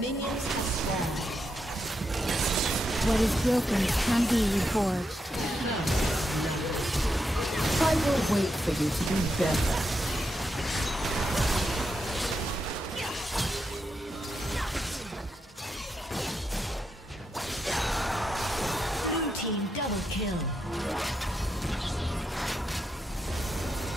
Minions have. What is broken can be reforged. I will wait for you to be better.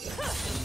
Killing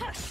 Huh.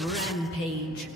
Rampage.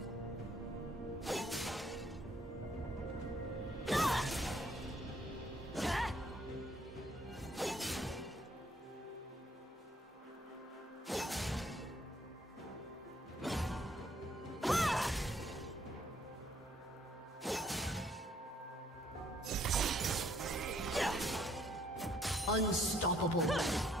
Unstoppable.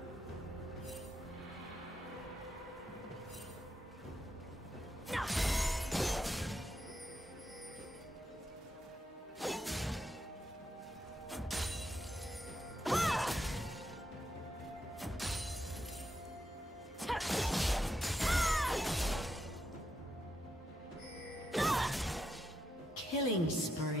Killing spree.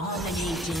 Dominating.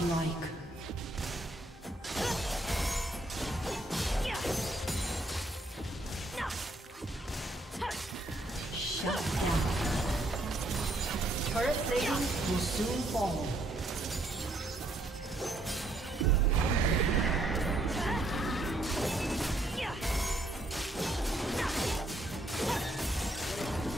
Godlike.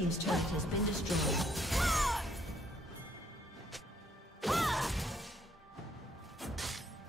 Team's turret has been destroyed.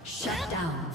Shut down.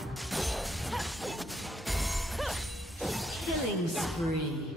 Killing spree.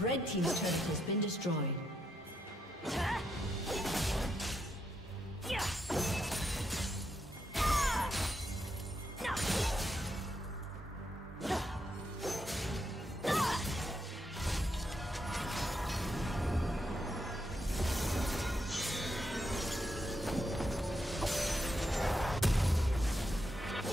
Red Team's turret has been destroyed.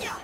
Yeah.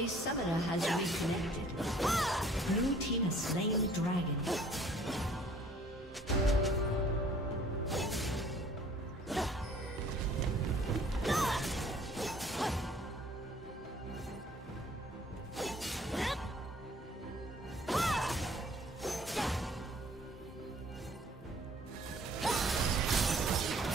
A summoner has reconnected. Blue team has slain the dragon.